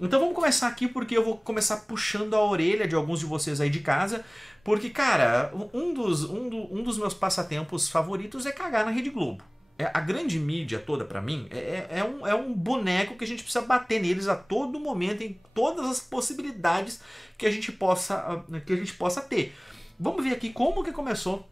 Então vamos começar aqui porque eu vou começar puxando a orelha de alguns de vocês aí de casa, porque, cara, um dos, um, do, um dos meus passatempos favoritos é cagar na Rede Globo. É, a grande mídia toda, para mim, é, é, é, um, é um boneco que a gente precisa bater neles a todo momento, em todas as possibilidades que a gente possa, que a gente possa ter. Vamos ver aqui como que começou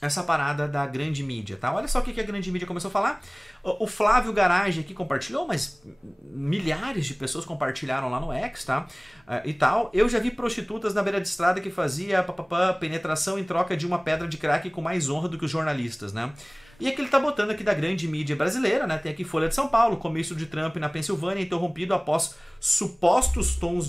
essa parada da grande mídia, tá? Olha só o que a grande mídia começou a falar. O Flávio Garage aqui compartilhou, mas milhares de pessoas compartilharam lá no X, tá? Uh, e tal. Eu já vi prostitutas na beira de estrada que fazia papapá, penetração em troca de uma pedra de crack com mais honra do que os jornalistas, né? E aqui ele tá botando aqui da grande mídia brasileira, né? Tem aqui Folha de São Paulo, comício de Trump na Pensilvânia interrompido após supostos tons,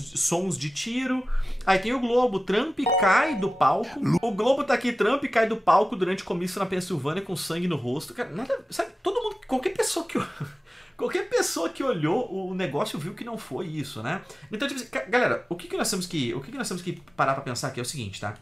sons de tiro. Aí tem o Globo, Trump cai do palco. O Globo tá aqui, Trump cai do palco durante comício na Pensilvânia com sangue no rosto. Cara, nada, sabe, todo mundo, qualquer pessoa que qualquer pessoa que olhou o negócio viu que não foi isso, né? Então, tipo assim, galera, o que, que nós temos que, o que, que nós temos que parar para pensar aqui é o seguinte, tá?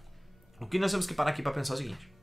O que nós temos que parar aqui para pensar é o seguinte.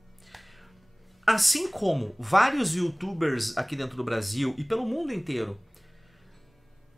Assim como vários youtubers aqui dentro do Brasil e pelo mundo inteiro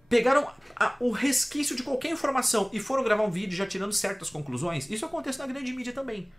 pegaram a, o resquício de qualquer informação e foram gravar um vídeo já tirando certas conclusões, isso acontece na grande mídia também.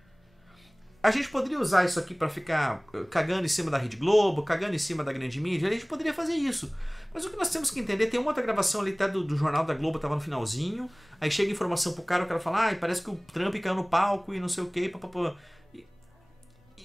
A gente poderia usar isso aqui para ficar eh, cagando em cima da Rede Globo, cagando em cima da grande mídia, a gente poderia fazer isso. Mas o que nós temos que entender, tem uma outra gravação ali até do, do Jornal da Globo, tava no finalzinho, aí chega informação pro cara, o cara fala, ah, parece que o Trump caiu no palco e não sei o que, papapá.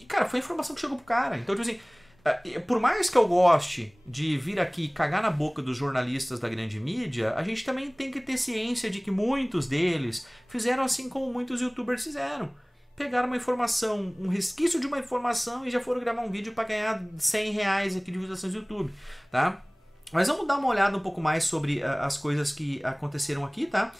E, cara, foi a informação que chegou pro cara. Então, tipo assim, é, por mais que eu goste de vir aqui cagar na boca dos jornalistas da grande mídia, a gente também tem que ter ciência de que muitos deles fizeram assim como muitos youtubers fizeram. Pegaram uma informação, um resquício de uma informação e já foram gravar um vídeo para ganhar 100 reais aqui de visualizações do YouTube, tá? Mas vamos dar uma olhada um pouco mais sobre uh, as coisas que aconteceram aqui, tá?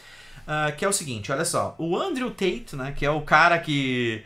Uh, que é o seguinte, olha só. O Andrew Tate, né, que é o cara que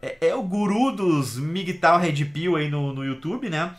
é, é o guru dos MGTOW Red Pill aí no, no YouTube, né?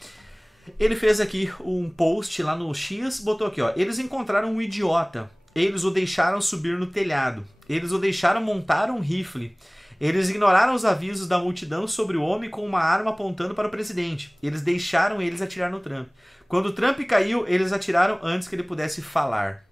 Ele fez aqui um post lá no X, botou aqui, ó. Eles encontraram um idiota. Eles o deixaram subir no telhado. Eles o deixaram montar um rifle. Eles ignoraram os avisos da multidão sobre o homem com uma arma apontando para o presidente. Eles deixaram eles atirar no Trump. Quando o Trump caiu, eles atiraram antes que ele pudesse falar.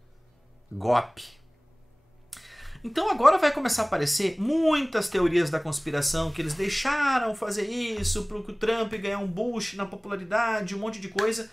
Golpe. Então agora vai começar a aparecer muitas teorias da conspiração que eles deixaram fazer isso para o Trump ganhar um boost na popularidade, um monte de coisa.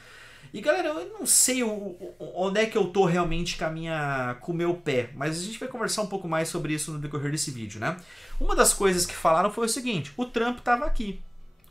E galera, eu não sei onde é que eu tô realmente com, a minha, com o meu pé, mas a gente vai conversar um pouco mais sobre isso no decorrer desse vídeo, né? Uma das coisas que falaram foi o seguinte: o Trump estava aqui.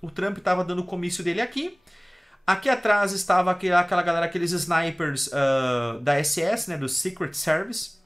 O Trump estava dando o comício dele aqui. Aqui atrás estava aquela galera, aqueles snipers uh, da SS, né, do Secret Service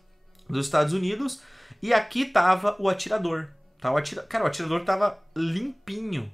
dos Estados Unidos. E aqui tava o atirador. Tá? O atira... Cara, o atirador tava limpinho.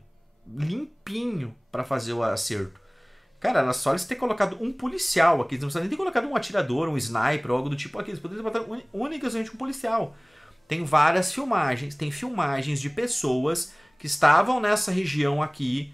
Limpinho para fazer o acerto. Cara, era só eles ter colocado um policial aqui. Eles não nem ter colocado um atirador, um sniper ou algo do tipo aqui. Eles poderiam botar unicamente um policial. Tem várias filmagens. Tem filmagens de pessoas que estavam nessa região aqui.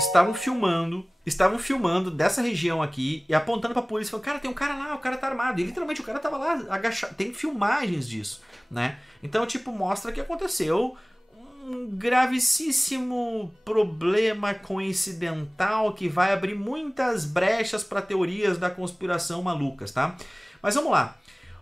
Estavam filmando estavam filmando dessa região aqui e apontando pra polícia, falando, cara, tem um cara lá, o cara tá armado. E literalmente o cara tava lá agachado. Tem filmagens disso, né? Então, tipo, mostra que aconteceu um gravíssimo problema coincidental que vai abrir muitas brechas para teorias da conspiração malucas, tá? Mas vamos lá.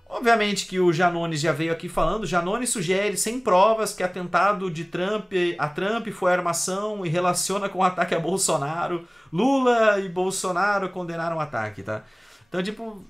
Obviamente que o Janones já veio aqui falando. Janones sugere, sem provas, que atentado de Trump a Trump foi armação e relaciona com o ataque a Bolsonaro. Lula e Bolsonaro condenaram o ataque, tá? Então, tipo,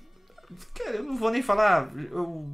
eu não vou nem falar. Eu,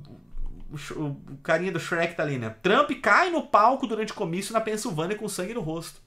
o, o, carinha do Shrek tá ali, né? Trump cai no palco durante comício na Pensilvânia com sangue no rosto.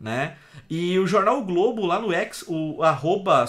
Né? E o jornal o Globo, lá no X, o arroba,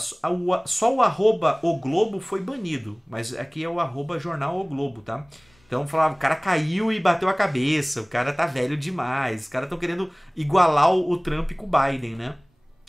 só o arroba o Globo foi banido, mas aqui é o arroba jornal o Globo, tá? Então falava, o cara caiu e bateu a cabeça, o cara tá velho demais, os caras estão querendo igualar o, o Trump com o Biden, né?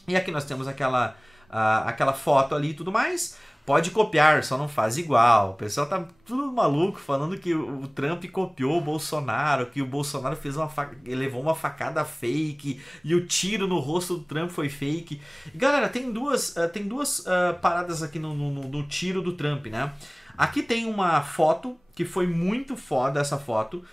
E aqui nós temos aquela, uh, aquela foto ali e tudo mais. Pode copiar, só não faz igual. O pessoal tá tudo maluco falando que o Trump copiou o Bolsonaro, que o Bolsonaro fez uma levou uma facada fake e o tiro no rosto do Trump foi fake. Galera, tem duas, uh, tem duas uh, paradas aqui no, no, no, tiro do Trump, né? Aqui tem uma foto que foi muito foda essa foto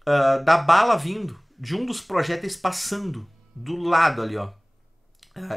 uh, da bala vindo de um dos projéteis passando do lado ali, ó.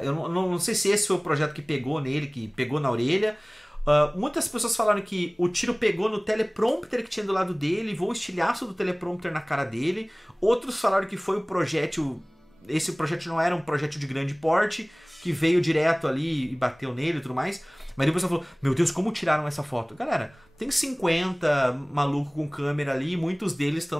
Eu não, não, sei se esse foi o projeto que pegou nele, que pegou na orelha, Uh, muitas pessoas falaram que o tiro pegou no teleprompter que tinha do lado dele, voou o estilhaço do teleprompter na cara dele. Outros falaram que foi o projétil. Esse projétil não era um projétil de grande porte, que veio direto ali e bateu nele e tudo mais. Mas depois ela falou: Meu Deus, como tiraram essa foto? Galera, tem 50 maluco com câmera ali, e muitos deles estão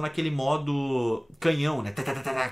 naquele modo canhão, né?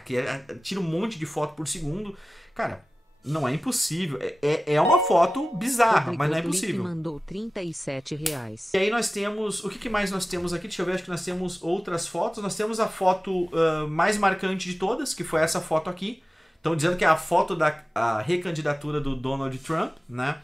Que é, tira um monte de foto por segundo. Cara, não é impossível. É, é, é uma foto bizarra, mas não é impossível. mandou 37 reais. E aí nós temos. O que, que, mais nós temos aqui? Deixa eu ver, acho que nós temos outras fotos. Nós temos a foto uh, mais marcante de todas, que foi essa foto aqui. Estão dizendo que é a foto da a recandidatura do Donald Trump, né?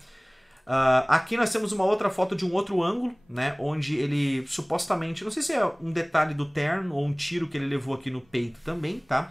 Uh, aqui nós temos uma outra foto de um outro ângulo, né? Onde ele supostamente, não sei se é um detalhe do terno ou um tiro que ele levou aqui no peito também, tá?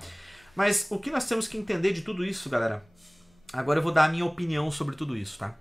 Mas o que nós temos que entender de tudo isso, galera, Agora eu vou dar a minha opinião sobre tudo isso, tá?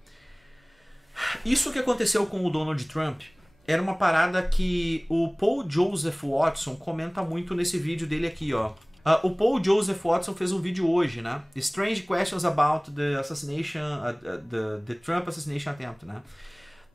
Isso que aconteceu com o Donald Trump era uma parada que o Paul Joseph Watson comenta muito nesse vídeo dele aqui, ó. Uh, o Paul Joseph Watson fez um vídeo hoje, né? Strange questions about the assassination, uh, the, the Trump assassination attempt, né?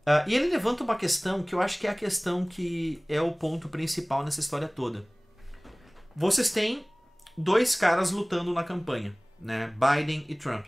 Uh, e ele levanta uma questão que eu acho que é a questão que é o ponto principal nessa história toda. Vocês têm dois caras lutando na campanha, né? Biden e Trump.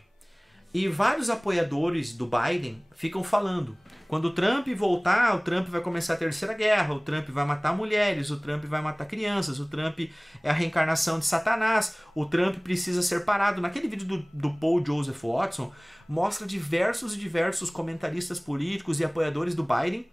E vários apoiadores do Biden ficam falando: quando o Trump voltar, o Trump vai começar a terceira guerra, o Trump vai matar mulheres, o Trump vai matar crianças, o Trump é a reencarnação de Satanás, o Trump precisa ser parado. Naquele vídeo do, do Paul Joseph Watson, mostra diversos e diversos comentaristas políticos e apoiadores do Biden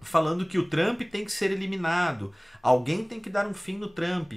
falando que o Trump tem que ser eliminado, alguém tem que dar um fim no Trump.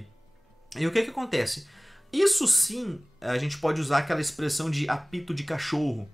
E o que, que acontece? Isso sim, a gente pode usar aquela expressão de apito de cachorro.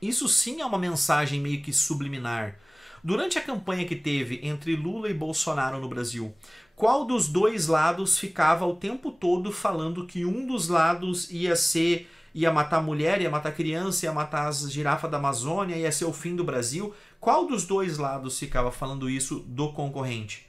Isso sim é uma mensagem meio que subliminar. Durante a campanha que teve entre Lula e Bolsonaro no Brasil, qual dos dois lados ficava o tempo todo falando que um dos lados ia ser ia matar mulher, ia matar criança, ia matar as girafas da Amazônia, ia ser o fim do Brasil? Qual dos dois lados ficava falando isso do concorrente?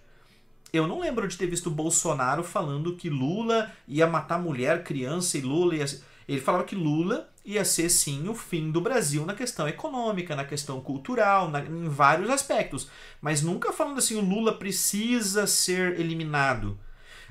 Eu não lembro de ter visto Bolsonaro falando que Lula ia matar mulher, criança e Lula ia. Ele falava que Lula ia ser sim o fim do Brasil na questão econômica, na questão cultural, na, em vários aspectos. Mas nunca falando assim, o Lula precisa ser eliminado.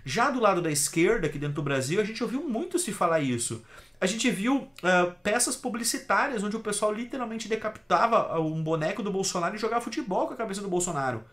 Já do lado da esquerda, aqui dentro do Brasil, a gente ouviu muito se falar isso. A gente viu uh, peças publicitárias onde o pessoal literalmente decapitava um boneco do Bolsonaro e jogava futebol com a cabeça do Bolsonaro.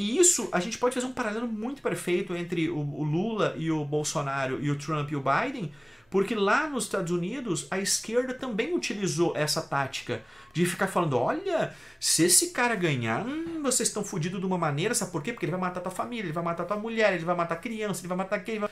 E isso, a gente pode fazer um paralelo muito perfeito entre o, o Lula e o Bolsonaro e o Trump e o Biden, porque lá nos Estados Unidos a esquerda também utilizou essa tática de ficar falando: olha, se esse cara ganhar, hum, vocês estão fodidos de uma maneira, sabe por quê? Porque ele vai matar tua família, ele vai matar tua mulher, ele vai matar criança, ele vai matar quem. Vai...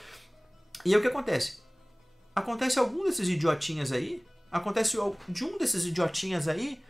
E aí o que acontece? Acontece algum desses idiotinhas aí, acontece de um desses idiotinhas aí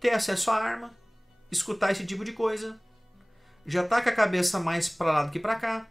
ter acesso à arma, escutar esse tipo de coisa, já tá com a cabeça mais para lá do que para cá.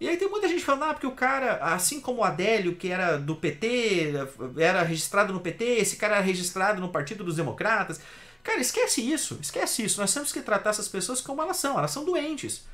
E aí tem muita gente falando, ah, porque o cara, assim como o Adélio, que era do PT, era registrado no PT, esse cara era registrado no Partido dos Democratas. Cara, esquece isso, esquece isso. Nós temos que tratar essas pessoas como elas são, elas são doentes.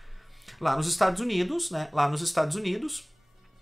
Lá nos Estados Unidos, né? Lá nos Estados Unidos,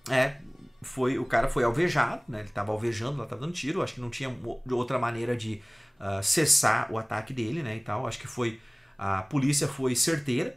é, foi o cara foi alvejado, né? Ele estava alvejando, lá tava dando tiro. Acho que não tinha outra maneira de uh, cessar o ataque dele, né? E tal. Acho que foi a polícia foi certeira.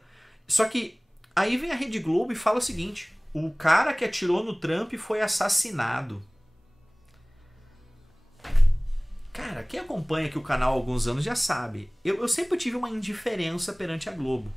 Só que aí vem a Rede Globo e fala o seguinte: o cara que atirou no Trump foi assassinado. Cara, quem acompanha aqui o canal há alguns anos já sabe. Eu, eu sempre tive uma indiferença perante a Globo.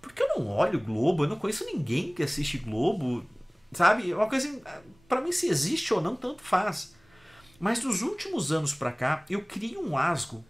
Porque eu não olho Globo, eu não conheço ninguém que assiste Globo. Sabe? É uma coisa. Para mim, se existe ou não, tanto faz. Mas dos últimos anos pra cá, eu criei um asgo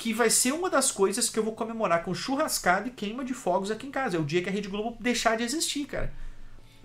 que vai ser uma das coisas que eu vou comemorar com churrascada e queima de fogos aqui em casa. É o dia que a Rede Globo deixar de existir, cara.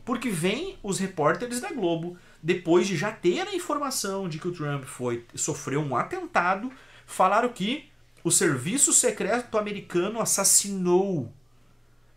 Porque vem os repórteres da Globo, depois de já ter a informação de que o Trump foi sofreu um atentado, falaram que o serviço secreto americano assassinou.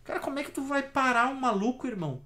Cara, como é que tu vai parar um maluco, irmão?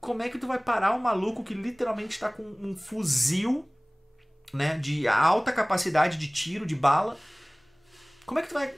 Como é que tu vai parar um maluco que literalmente está com um fuzil, né, de alta capacidade de tiro, de bala, como é que tu vai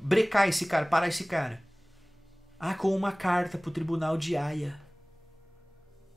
brecar esse cara, parar esse cara? Ah, com uma carta pro tribunal de Haia.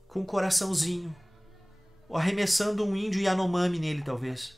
Com um coraçãozinho. Ou arremessando um índio Yanomami nele, talvez.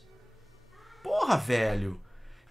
Porra, velho.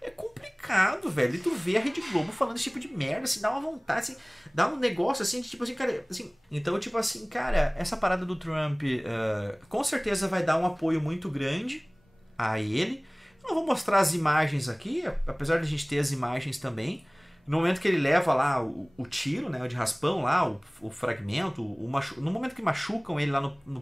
é complicado, velho. E tu vê a Rede Globo falando esse tipo de merda, assim, dá uma vontade, assim, dá um negócio assim, de, tipo assim, cara, assim. Então, tipo assim, cara, essa parada do Trump uh, com certeza vai dar um apoio muito grande a ele. Não vou mostrar as imagens aqui, apesar de a gente ter as imagens também. No momento que ele leva lá o, o tiro, né, o de raspão lá, o, o fragmento, o machu... no momento que machucam ele lá no, no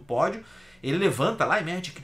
pódio, ele levanta lá e mete que.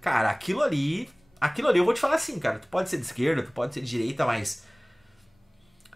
Cara, aquilo ali, aquilo ali eu vou te falar assim, cara, tu pode ser de esquerda, tu pode ser de direita, mas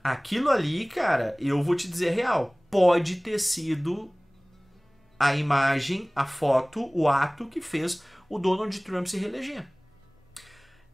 aquilo ali, cara, eu vou te dizer real, pode ter sido a imagem, a foto, o ato que fez o Donald Trump se reeleger.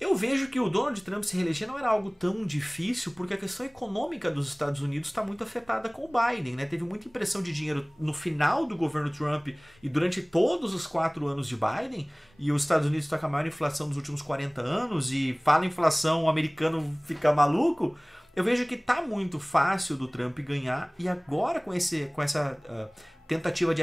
Eu vejo que o Donald Trump se reeleger não era algo tão difícil, porque a questão econômica dos Estados Unidos está muito afetada com o Biden. Né? Teve muita impressão de dinheiro no final do governo Trump e durante todos os quatro anos de Biden, e os Estados Unidos está com a maior inflação dos últimos 40 anos, e fala inflação, o americano fica maluco. Eu vejo que tá muito fácil do Trump ganhar, e agora com, esse, com essa uh, tentativa de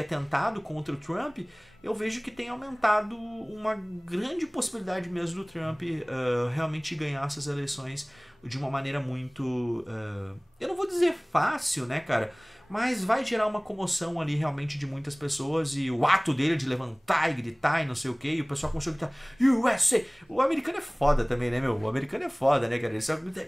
atentado contra o Trump, eu vejo que tem aumentado uma grande possibilidade mesmo do Trump uh, realmente ganhar essas eleições de uma maneira muito. Uh, eu não vou dizer fácil, né, cara? Mas vai gerar uma comoção ali realmente de muitas pessoas e o ato dele de levantar e gritar e não sei o que, e o pessoal começou a gritar USA! O americano é foda também, né, meu? O americano é foda, né, cara? Ele só grita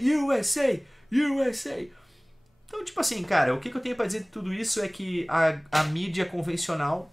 USA! USA! Então, tipo assim, cara, o que, eu tenho para dizer de tudo isso é que a, a mídia convencional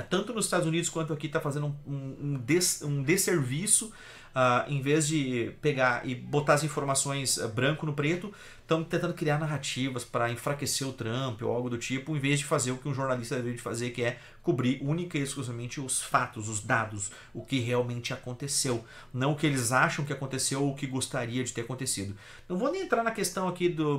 tanto nos Estados Unidos quanto aqui está fazendo um, um, des, um desserviço. Uh, em vez de pegar e botar as informações uh, branco no preto, estão tentando criar narrativas para enfraquecer o Trump ou algo do tipo, em vez de fazer o que um jornalista deveria fazer, que é cobrir única e exclusivamente os fatos, os dados, o que realmente aconteceu, não o que eles acham que aconteceu ou o que gostaria de ter acontecido. Não vou nem entrar na questão aqui do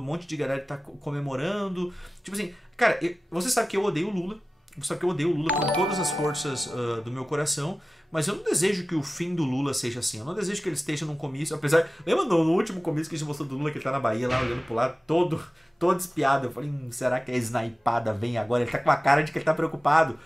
monte de galera que está comemorando. Tipo assim, cara, eu, você sabe que eu odeio o Lula. Sabe que eu odeio o Lula com todas as forças uh, do meu coração, mas eu não desejo que o fim do Lula seja assim. Eu não desejo que ele esteja num comício, apesar. Lembra no, no último comício que a gente mostrou do Lula que ele tá na Bahia lá olhando pro lado, todo, todo espiado. Eu falei, hum, será que a snipada vem agora? Ele tá com a cara de que ele tá preocupado.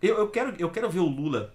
Eu, eu, quero, eu quero ver o Lula.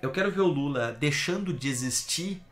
Eu quero ver o Lula deixando de existir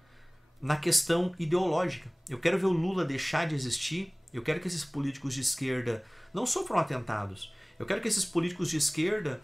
na questão ideológica. Eu quero ver o Lula deixar de existir. Eu quero que esses políticos de esquerda não sofram atentados. Eu quero que esses políticos de esquerda,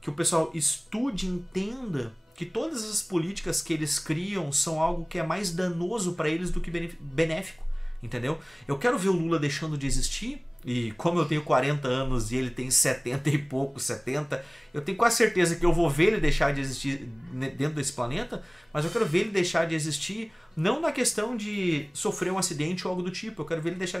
que o pessoal estude, entenda que todas as políticas que eles criam são algo que é mais danoso para eles do que benéfico, entendeu? Eu quero ver o Lula deixando de existir, e como eu tenho 40 anos e ele tem 70 e pouco, 70, eu tenho quase certeza que eu vou ver ele deixar de existir dentro desse planeta, mas eu quero ver ele deixar de existir não na questão de sofrer um acidente ou algo do tipo, eu quero ver ele deixar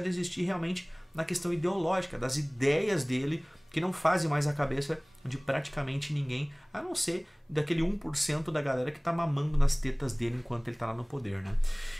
de existir realmente na questão ideológica, das ideias dele que não fazem mais a cabeça de praticamente ninguém, a não ser daquele 1% da galera que tá mamando nas tetas dele enquanto ele tá lá no poder, né?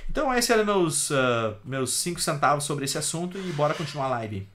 Então esses eram meus, uh, meus 5 centavos sobre esse assunto e bora continuar a live.